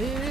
Here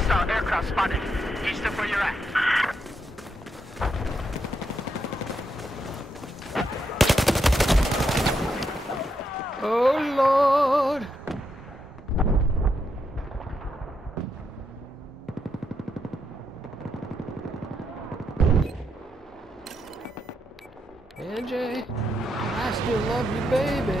I still love you, baby.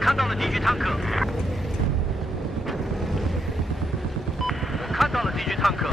看到了敌军坦克。我看到了敌军坦克。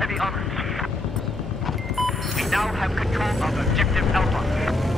heavy armor. We now have control of Objective Alpha.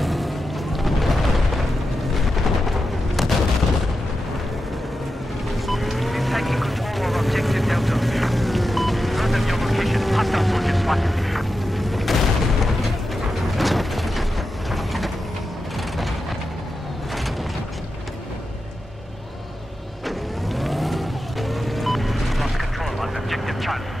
objective Charlie.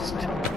Christ.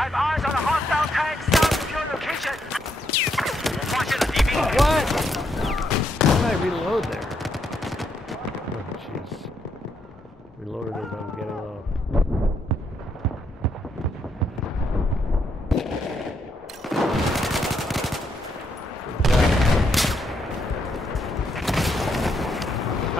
I have eyes on a hostile tank south of your location. Oh, what? How did I reload there? Oh, jeez. Reloaded as I'm getting off.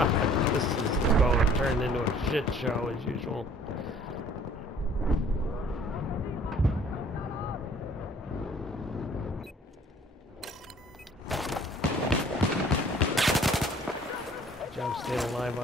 this is going to turn into a shit show as usual.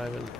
Alive,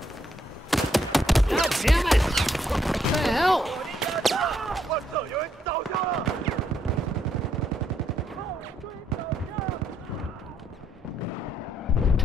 God damn it! What the hell?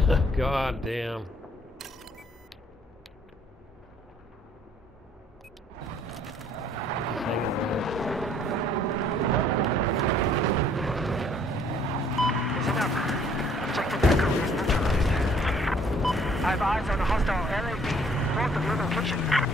God damn. Just hanging there. Listen up. Objective Echo is neutralized. I have eyes on a hostile LAV north of your location.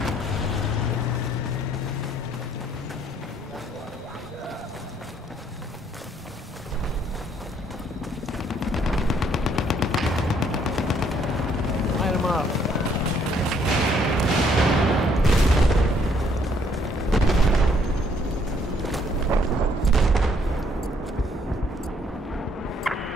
Light him up.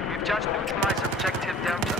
We've just neutralized objective Delta.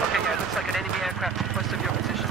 Okay, yeah, it looks like an enemy aircraft west of your position.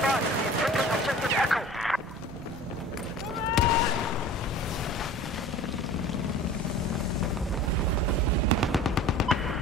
Five, take up objective Echo.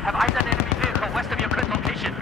Have eyes on enemy vehicle west of your current location.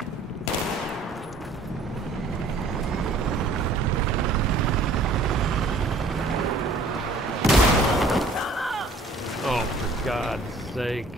Oh, for God's sake.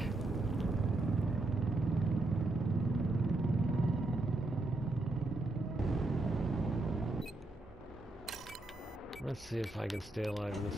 Let's see if I can stay alive in this.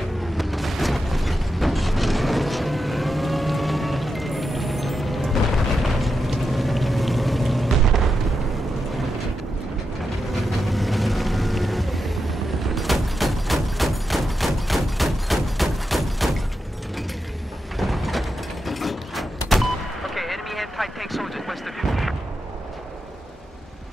Okay,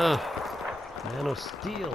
Ah, man of steel.